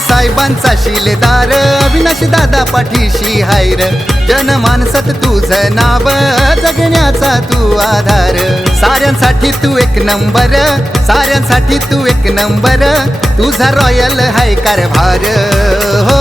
साहेबांचा शिलेदार. अविनाश दादा पाठीशी हायर जनमानसात तुझं नाव जगण्याचा तू आधार. साऱ्यांसाठी तू एक नंबर साऱ्यांसाठी तू एक नंबर. तुझा रॉयल हाय कारभार. हो.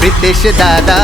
प्रितेश दादा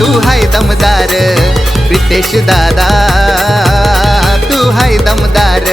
तू हाय दमदार. प्रितेश दादा तू हाय दमदार.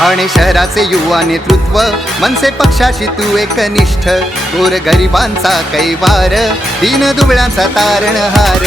आणि शहराचे युवा नेतृत्व मनसे पक्षाशी तू एकनिष्ठ. गोर गरिबांचा कैवार दीन दुबळ्यांचा तारणहार.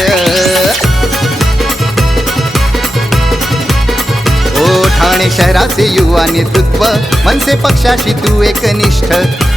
ठाणे शहराचे युवा नेतृत्व. मनसे पक्षाशी तू एकनिष्ठ.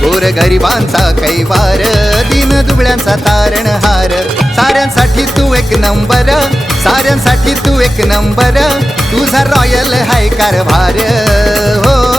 गोर गरिबांचा कैवार. दिन दुबळ्यांचा तारणहार. साऱ्यांसाठी तू एक नंबर. साऱ्यांसाठी तू एक नंबर. तुझा रॉयल हाय कारभार. हो.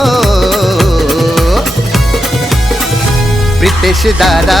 प्रितेश दादा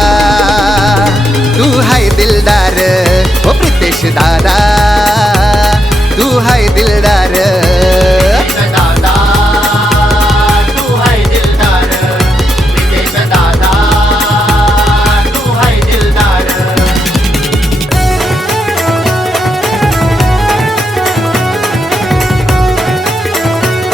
तू हाय दिलदार. हो प्रितेश दादा.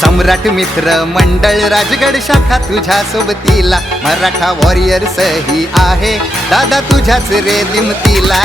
सम्राट मित्र मंडळ राजगड शाखा तुझ्या सोबतीला. मराठा वॉरियर्स ही आहे. दादा तुझ्याच रे दिमतीला.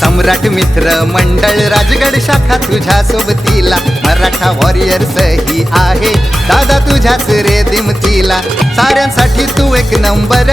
सम्राट मित्र मंडळ राजगड शाखा तुझ्या सोबतीला. मराठा वॉरियर्स ही आहे. दादा तुझ्याच रे दिमतीला. साऱ्यांसाठी तू एक नंबर.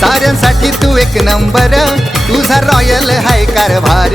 साऱ्यांसाठी तू एक नंबर. तुझा रॉयल हाय कारभार.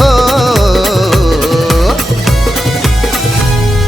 हो.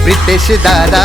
प्रितेश दादा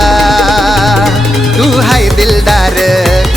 तू हाय दिलदार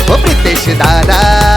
हो प्रितेश दादा.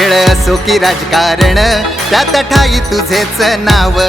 हो, खेळ असो की राजकारण त्यात ठाई तुझेच नाव.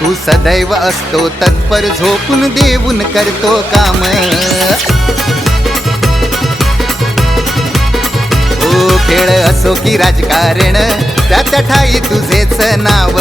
तू सदैव असतो तत्पर झोपून देऊन करतो काम. ओ खेळ असो की राजकारण त्यात ठाई तुझेच नाव.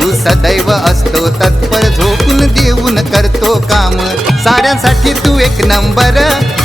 तू सदैव असतो तत्पर झोपून देऊन करतो काम. साऱ्यांसाठी तू एक नंबर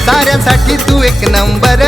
साऱ्यांसाठी तू एक नंबर.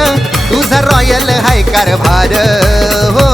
तुझा रॉयल हाय कारभार हो.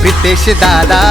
प्रितेश दादा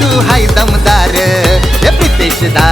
तू हाय दमदार. प्रितेश दादा.